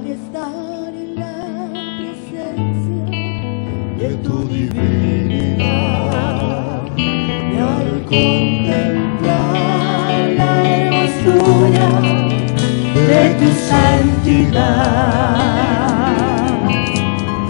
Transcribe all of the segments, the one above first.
al estar tu divinidad. Contemplar la hermosura de tu santidad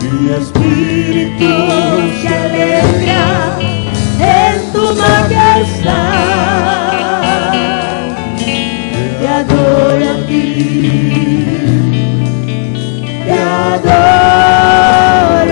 mi espíritu se alegra en tu majestad. Adoro a ti te adoro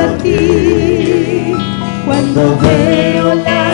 a ti cuando veo la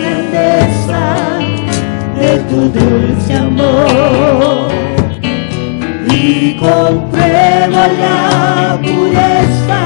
grandeza de tu dulce amor y compruebo la pureza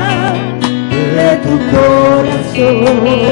de tu corazón.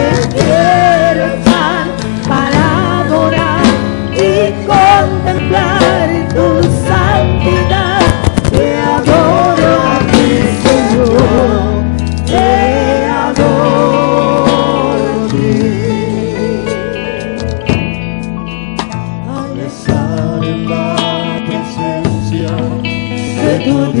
Y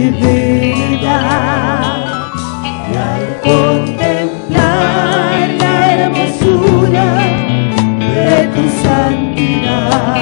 al contemplar la hermosura de tu santidad,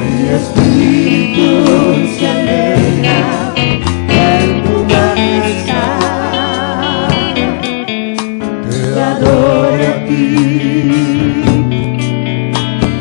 mi espíritu se alegra en tu grandeza. Te adoro a ti,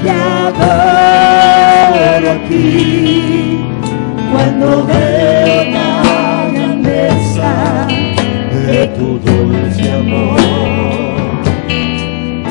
te adoro a ti cuando veo de tu dulce amor.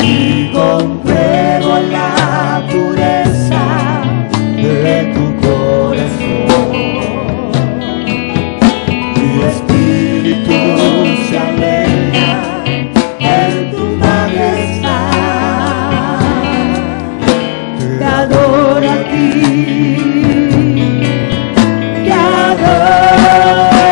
Y con tu